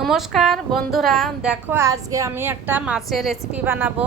নমস্কার, বন্ধুরা। দেখো, আজকে আমি একটা মাছের রেসিপি বানাবো।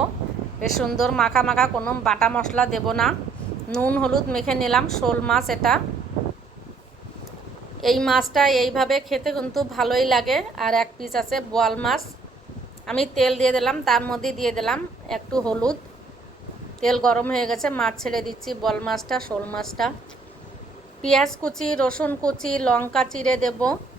বেশ সুন্দর মাখা মাখা, কোনো বাটা মশলা দেব না। নুন, হলুদ মেখে নিলাম, শোল মাছ এটা। এই মাছটা এইভাবে খেতে কিন্তু ভালোই লাগে। আর এক পিস আছে বোয়াল মাছ। আমি তেল দিয়ে দিলাম, তার মধ্যে দিয়ে দিলাম একটু হলুদ। তেল গরম হয়ে গেছে, মাছ ছেড়ে দিচ্ছি বল মাছটা, শোল মাছটা। পেঁয়াজ কুচি, রসুন কুচি, লঙ্কা চিড়ে দেবো।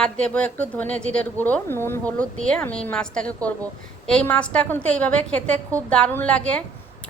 আর দেবো একটু ধনে জিরের গুঁড়ো, নুন, হলুদ দিয়ে আমি মাছটাকে করব। এই মাছটা কিন্তু এইভাবে খেতে খুব দারুণ লাগে।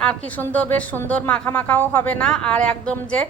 আর কি সুন্দর, বেশ সুন্দর মাখা মাখাও হবে না, আর একদম যে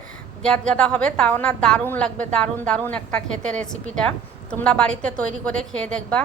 গ্যাদ গাদা হবে তাও না দারুণ লাগবে, দারুণ দারুণ একটা খেতে রেসিপিটা। তোমরা বাড়িতে তৈরি করে খেয়ে দেখবা।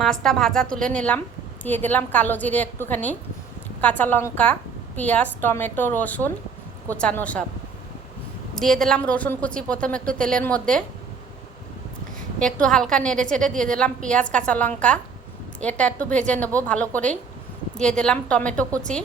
মাছটা ভাজা তুলে নিলাম, দিয়ে দিলাম কালো জিরে একটুখানি, কাঁচা লঙ্কা, পেঁয়াজ, টমেটো, রসুন, কুচানো সব দিয়ে দিলাম রসুন কুচি প্রথমে একটু তেলের মধ্যে। একটু হালকা নেড়ে চেড়ে দিয়ে দিলাম পেঁয়াজ, কাঁচা লঙ্কা। এটা একটু ভেজে নেব ভালো করেই। দিয়ে দিলাম টমেটো কুচি।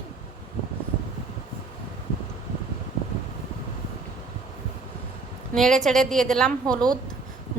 নেড়ে চেড়ে দিয়ে দিলাম হলুদ,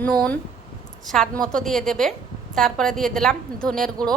নুন, স্বাদ মতো দিয়ে দেবে। তারপরে দিয়ে দিলাম ধনের গুঁড়ো,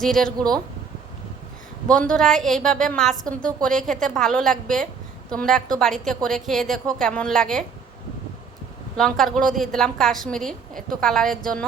জিরের গুঁড়ো। বন্ধুরা, এইভাবে মাছ কিন্তু করে খেতে ভালো লাগবে। তোমরা একটু বাড়িতে করে খেয়ে দেখো কেমন লাগে। লঙ্কার গুঁড়ো দিয়ে দিলাম কাশ্মীরি একটু কালারের জন্য।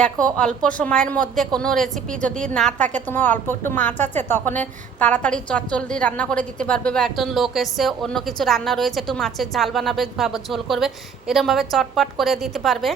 দেখো, অল্প সময়ের মধ্যে কোনো রেসিপি যদি না থাকে, তোমার অল্প একটু মাছ আছে, তখন তাড়াতাড়ি চটচলদি রান্না করে দিতে পারবে বা একজন লোক এসছে অন্য কিছু রান্না রয়েছে, একটু মাছের ঝাল বানাবে ঝোল করবে, এরমভাবে চটপট করে দিতে পারবে।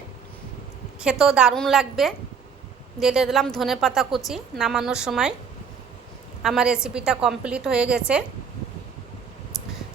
খেতেও দারুণ লাগবে। দিয়ে দিলাম ধনে পাতা কুচি নামানোর সময়। আমার রেসিপিটা কমপ্লিট হয়ে গেছে।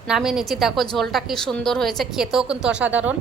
নামিয়ে নিচ্ছি। দেখো ঝোলটা কি সুন্দর হয়েছে খেতেও কিন্তু অসাধারণ।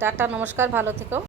টাটা নমস্কার ভালো থেকো।